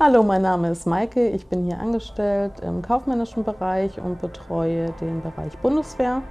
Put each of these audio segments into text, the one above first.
Hallo, mein Name ist Maike. Ich bin hier angestellt im kaufmännischen Bereich und betreue den Bereich Bundeswehr.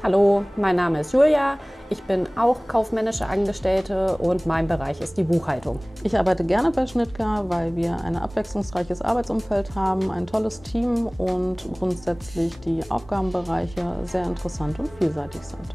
Hallo, mein Name ist Julia. Ich bin auch kaufmännische Angestellte und mein Bereich ist die Buchhaltung. Ich arbeite gerne bei Schnittgar, weil wir ein abwechslungsreiches Arbeitsumfeld haben, ein tolles Team und grundsätzlich die Aufgabenbereiche sehr interessant und vielseitig sind.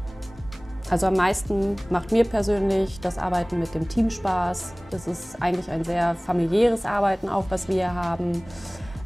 Also am meisten macht mir persönlich das Arbeiten mit dem Team Spaß. Es ist eigentlich ein sehr familiäres Arbeiten auch, was wir haben.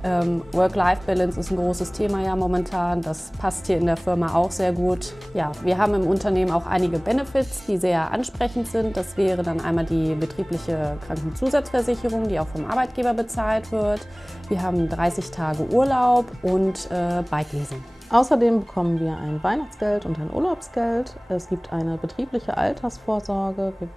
Ähm, Work-Life-Balance ist ein großes Thema ja momentan. Das passt hier in der Firma auch sehr gut. Ja, wir haben im Unternehmen auch einige Benefits, die sehr ansprechend sind. Das wäre dann einmal die betriebliche Krankenzusatzversicherung, die auch vom Arbeitgeber bezahlt wird. Wir haben 30 Tage Urlaub und äh, Bike-Leasing. Außerdem bekommen wir ein Weihnachtsgeld und ein Urlaubsgeld. Es gibt eine betriebliche Altersvorsorge. Wir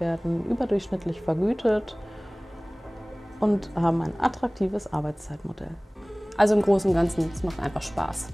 werden überdurchschnittlich vergütet und haben ein attraktives Arbeitszeitmodell. Also im Großen und Ganzen, es macht einfach Spaß.